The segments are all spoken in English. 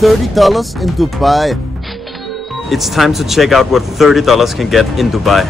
$30 in Dubai. It's time to check out what $30 can get in Dubai.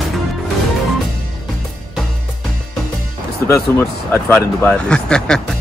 It's the best hummus I tried in Dubai at least.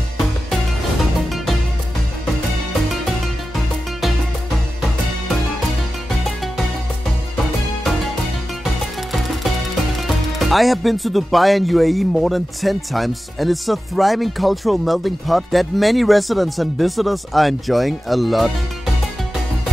I have been to Dubai and UAE more than 10 times, and it's a thriving cultural melting pot that many residents and visitors are enjoying a lot.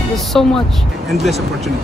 There's so much. endless opportunity.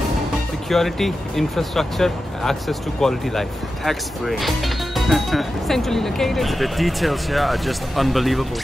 security, infrastructure, access to quality life. Tax free. Centrally located. the details here are just unbelievable.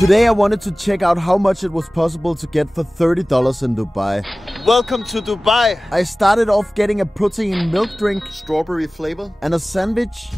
Today I wanted to check out how much it was possible to get for $30 in Dubai. Welcome to Dubai! I started off getting a protein milk drink, strawberry flavor, and a sandwich.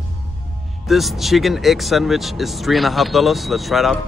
This chicken egg sandwich is three and a half dollars. Let's try it out.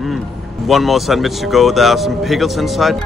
Mm. One more sandwich to go. There are some pickles inside.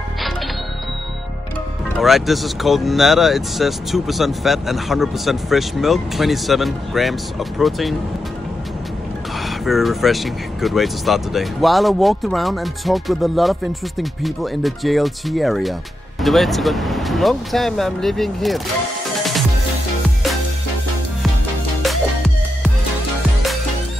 Alright, this is called Nada. It says 2% fat and 100% fresh milk, 27 grams of protein. Very refreshing. Good way to start the day. While I walked around and talked with a lot of interesting people in the JLT area. The way it's a good. Long time I'm living here.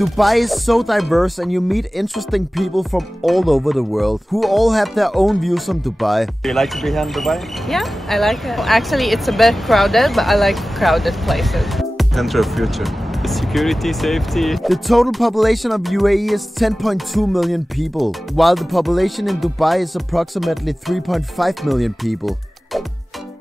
Dubai is so diverse and you meet interesting people from all over the world who all have their own views on Dubai. Do you like to be here in Dubai? Yeah, I like it. Actually, it's a bit crowded, but I like crowded places. Enter a future. Security, safety. The total population of UAE is 10.2 million people, while the population in Dubai is approximately 3.5 million people.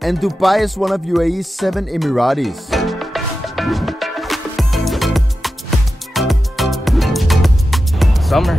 And Dubai is one of UAE's seven Emiratis. Summer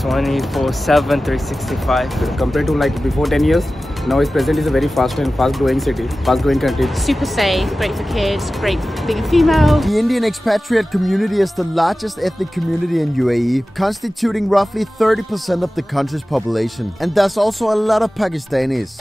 24 7 365 Compared to like before 10 years, now its present is a very fast and fast growing city, fast growing country. super safe, great for kids, great being a female. The Indian expatriate community is the largest ethnic community in UAE, constituting roughly 30% of the country's population. And there's also a lot of Pakistanis.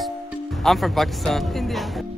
i'm from pakistan India.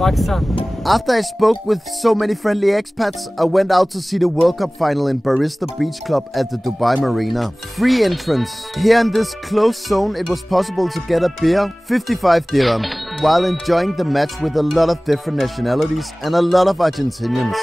Pakistan After I spoke with so many friendly expats, I went out to see the World Cup final in Barasti Beach Club at the Dubai Marina. Free entrance. Here in this closed zone, it was possible to get a beer, 55 dirham, while enjoying the match with a lot of different nationalities and a lot of Argentinians.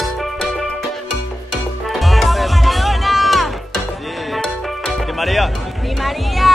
Di Maria. Di Maria!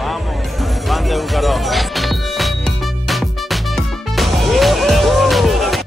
Vamos. Grande Bucaró.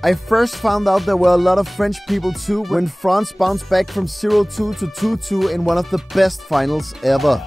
I first found out there were a lot of French people too when France bounced back from 0-2 to 2-2 in one of the best finals ever.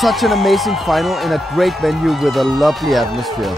Such an amazing final in a great venue with a lovely atmosphere.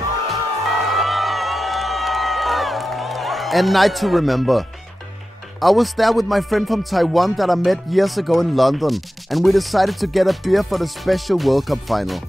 And night to remember. I was there with my friend from Taiwan that I met years ago in London, and we decided to get a beer for the special World Cup final.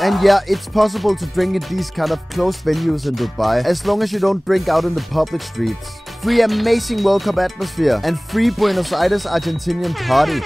And yeah, it's possible to drink in these kind of closed venues in Dubai, as long as you don't drink out in the public streets. Free amazing World Cup atmosphere and free Buenos Aires Argentinian party.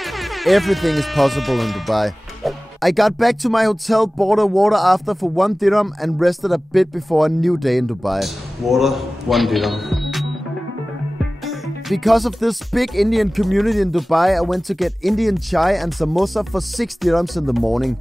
Everything is possible in Dubai. I got back to my hotel, bought a water after for one dirham and rested a bit before a new day in Dubai. Water, one dirham. Because of this big Indian community in Dubai, I went to get Indian chai and samosa for 6 dirhams in the morning.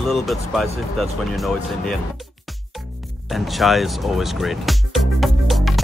Little bit spicy. That's when you know it's Indian. And chai is always great.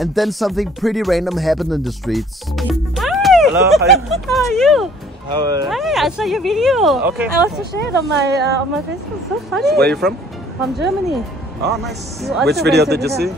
And then something pretty random happened in the streets. Hi! Hello. Hi. How are you? How, uh, Hi, I saw your video. Okay. I also shared on my uh, on my Facebook. So funny. where are you from? From Germany. Oh, nice. Which video did you see?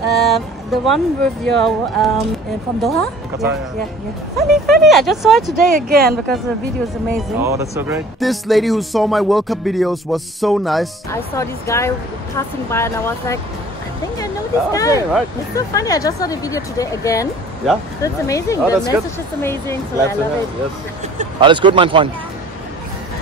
Um, the one with your um, uh, from Doha. Qatar, yeah, yeah. yeah, yeah. Funny, funny. I just saw it today again because the video is amazing. Oh, that's so great. This lady who saw my World Cup videos was so nice. I saw this guy passing by and I was like, I think I know this Oh, guy. okay, right. It's so funny. I just saw the video today again. Yeah. That's amazing. Oh, the that's good. message is amazing. So Glad I love hear. it. Yes. Alles gut, mein Freund.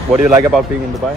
What do you like about being in Dubai?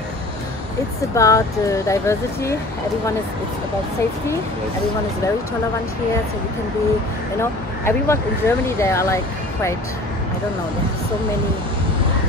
It's about uh, diversity. Everyone is. It's about safety. Everyone is very tolerant here, so we can be. You know, everyone in Germany they are like quite. I don't know. Have so many.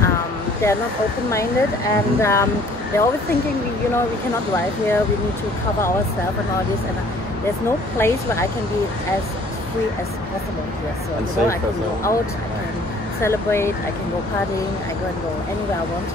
Um, they are not open-minded, and um, they're always thinking. We, you know, we cannot drive here. We need to cover ourselves and all this. And uh, there's no place where I can be as free as possible here. So And you know, I can go out, I can celebrate, I can go partying, I can go anywhere I want.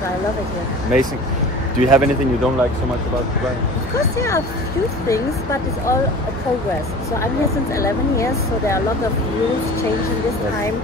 So I love it here. Amazing. Do you have anything you don't like so much about Dubai? Of course, there are a few things, but it's all a progress. So I'm here since 11 years, so there are a lot of rules changing this time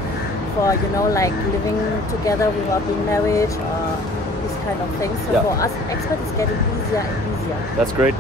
for, you know, like living together without being married uh, or these kind of things. So Yeah. for us expats, it's getting easier and easier. That's great.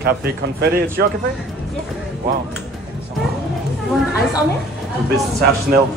Cafe Confetti, it's your cafe? Yeah. Wow. You want ice on it? Du bist sehr schnell.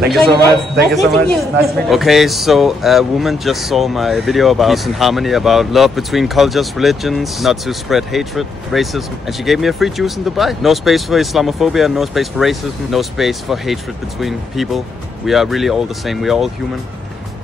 Thank you so much. Thank you so much. Nice to meet you. Okay, so a woman just saw my video about peace and harmony, about love between cultures, religions, not to spread hatred, racism, and she gave me a free juice in Dubai. No space for Islamophobia, no space for racism, no space for hatred between people. We are really all the same. We are all human.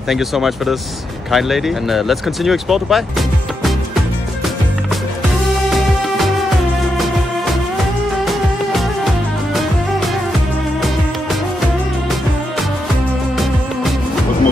Thank you so much for this, kind lady, and uh, let's continue explore Dubai.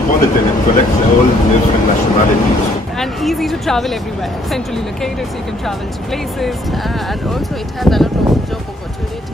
Cosmopolitan, it collects all different nationalities. and easy to travel everywhere. Centrally located, so you can travel to places. Uh, and also it has a lot of job opportunities.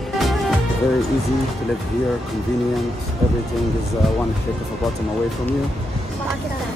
Very easy to live here, convenient. Everything is uh, one click of a button away from you.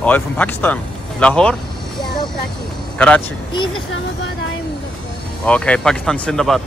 Oh, you're from Pakistan? Lahore? No, Karachi. Karachi? He's Islamabad, I am Lahore. Okay, Pakistan Zindabad.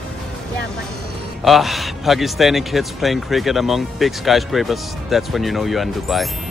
Yeah, Pakistan. Ah, Pakistani kids playing cricket among big skyscrapers. That's when you know you're in Dubai.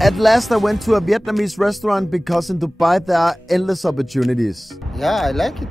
At last, I went to a Vietnamese restaurant because in Dubai there are endless opportunities. Yeah, I like it.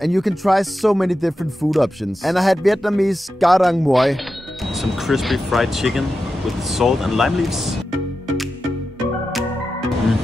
And you can try so many different food options. And I had Vietnamese ga rang muoi. Some crispy fried chicken with salt and lime leaves. Mm,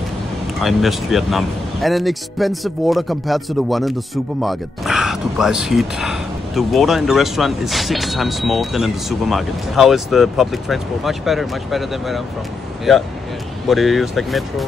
I missed Vietnam. And an expensive water compared to the one in the supermarket. Dubai's heat. The water in the restaurant is six times more than in the supermarket. How is the public transport? Much better, much better than where I'm from. Yeah. What do you use, like metro?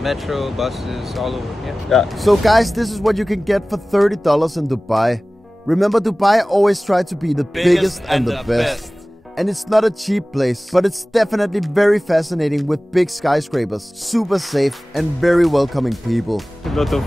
Metro, buses, all over. Yeah. Yeah. So guys, this is what you can get for $30 in Dubai. Remember, Dubai always tried to be the biggest, and, the, best. And it's not a cheap place, but it's definitely very fascinating with big skyscrapers, super safe, and very welcoming people. A lot of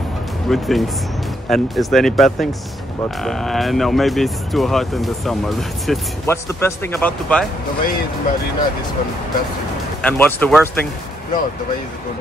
good things. And is there any bad things about Uh, no, maybe it's too hot in the summer. That's it. What's the best thing about Dubai? The way is Marina, this one, that's And what's the worst thing? No, the way is good.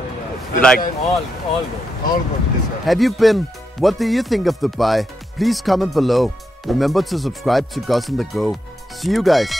You like All, all good. All good, this one. Have you been? What do you think of Dubai? Please comment below. Remember to subscribe to Gus on the Go. See you guys.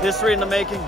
history in the making?